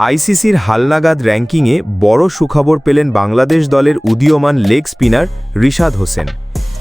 আইসিসির হালনাগাদ র্যাঙ্কিংয়ে বড় সুখবর পেলেন বাংলাদেশ দলের উদীয়মান লেগ স্পিনার রিশাদ হোসেন।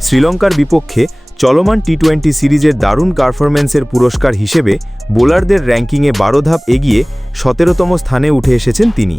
শ্রীলঙ্কার বিপক্ষে চলমান টি টোয়েন্টি সিরিজের দারুণ পারফরম্যান্সের পুরস্কার হিসেবে বোলারদের র্যাঙ্কিংয়ে বারো ধাপ এগিয়ে সতেরোতম স্থানে উঠে এসেছেন তিনি।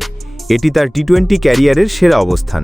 এটি তার টি টোয়েন্টি ক্যারিয়ারের সেরা অবস্থান।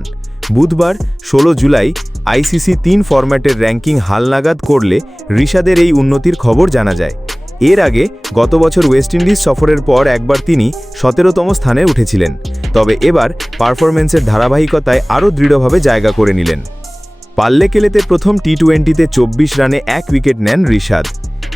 বুধবার ১৬ জুলাই, আইসিসি তিন ফরম্যাটের র্যাঙ্কিং হালনাগাদ করলে রিশাদের এই উন্নতির খবর জানা যায়। এর আগে গত বছর ওয়েস্ট ইন্ডিজ সফরের পর একবার তিনি সতেরোতম স্থানে উঠেছিলেন। তবে এবার পারফরম্যান্সের ধারাবাহিকতায় আরও দৃঢ়ভাবে জায়গা করে নিলেন। পাল্লেকেলেতে প্রথম টি টোয়েন্টিতে চব্বিশ রানে এক উইকেট নেন রিশাদ।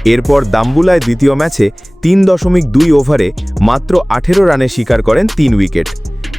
এরপর দাম্বুলায় দ্বিতীয় ম্যাচে তিন দশমিক দুই ওভারে মাত্র আঠেরো রানে শিকার করেন তিন উইকেট।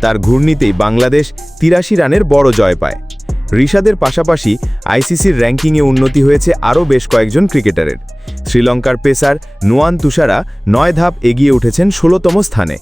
তার ঘূর্ণিতেই বাংলাদেশ তিরাশি রানের বড় জয় পায়। রিশাদের পাশাপাশি আইসিসির র্যাঙ্কিংয়ে উন্নতি হয়েছে আরও বেশ কয়েকজন ক্রিকেটারের। শ্রীলঙ্কার পেসার নোয়ান তুষারা নয় ধাপ এগিয়ে উঠেছেন ষোলোতম স্থানে।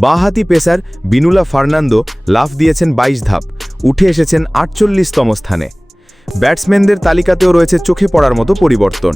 বাঁহাতি পেসার বিনুলা ফার্নান্দো লাফ দিয়েছেন ২২ ধাপ, উঠে এসেছেন আটচল্লিশতম স্থানে। ব্যাটসম্যানদের তালিকাতেও রয়েছে চোখে পড়ার মতো পরিবর্তন।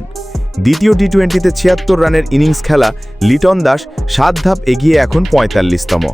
দ্বিতীয় টি টোয়েন্টিতে ছিয়াত্তর রানের ইনিংস খেলা লিটন দাস সাত ধাপ এগিয়ে এখন পঁয়তাল্লিশতম।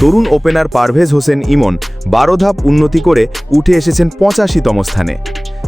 তরুণ ওপেনার পারভেজ হোসেন ইমন বারো ধাপ উন্নতি করে উঠে এসেছেন পঁচাশিতম স্থানে।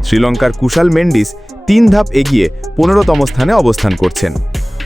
শ্রীলঙ্কার কুশাল মেন্ডিস তিন ধাপ এগিয়ে পনেরোতম স্থানে অবস্থান করছেন।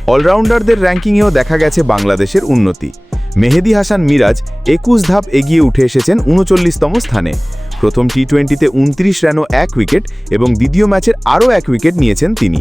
অলরাউন্ডারদের র্যাঙ্কিংয়েও দেখা গেছে বাংলাদেশের উন্নতি। মেহেদি হাসান মিরাজ একুশ ধাপ এগিয়ে উঠে এসেছেন উনচল্লিশতম স্থানে। প্রথম টি টোয়েন্টিতে উনত্রিশ রানও এক উইকেট এবং দ্বিতীয় ম্যাচের আরও এক উইকেট নিয়েছেন তিনি।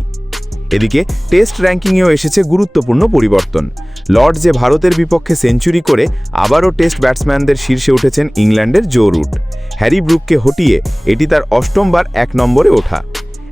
এদিকে টেস্ট র্যাঙ্কিংয়েও এসেছে গুরুত্বপূর্ণ পরিবর্তন। লর্ডসে ভারতের বিপক্ষে সেঞ্চুরি করে, আবারও টেস্ট ব্যাটসম্যানদের শীর্ষে উঠেছেন ইংল্যান্ডের জো রুট। হ্যারি ব্রুককে হটিয়ে এটি তার অষ্টমবার এক নম্বরে ওঠা।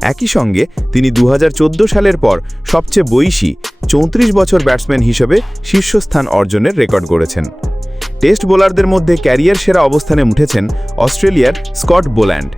একই সঙ্গে তিনি দু হাজার চোদ্দ সালের পর সবচেয়ে বয়সী চৌত্রিশ বছর ব্যাটসম্যান হিসেবে শীর্ষস্থান অর্জনের রেকর্ড গড়েছেন। টেস্ট বোলারদের মধ্যে ক্যারিয়ার সেরা অবস্থানে উঠেছেন অস্ট্রেলিয়ার স্কট বোল্যান্ড।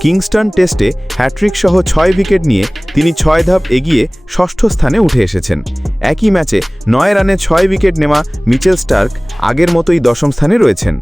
কিংস্টন টেস্টে হ্যাট্রিক সহ ছয় উইকেট নিয়ে তিনি ছয় ধাপ এগিয়ে ষষ্ঠ স্থানে উঠে এসেছেন। একই ম্যাচে নয় রানে ছয় উইকেট নেওয়া মিচেল স্টার্ক আগের মতোই দশম স্থানে রয়েছেন।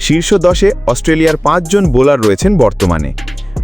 শীর্ষ দশে অস্ট্রেলিয়ার পাঁচজন বোলার রয়েছেন বর্তমানে।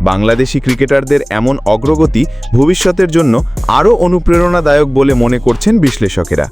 বাংলাদেশি ক্রিকেটারদের এমন অগ্রগতি ভবিষ্যতের জন্য আরও অনুপ্রেরণাদায়ক বলে মনে করছেন বিশ্লেষকেরা।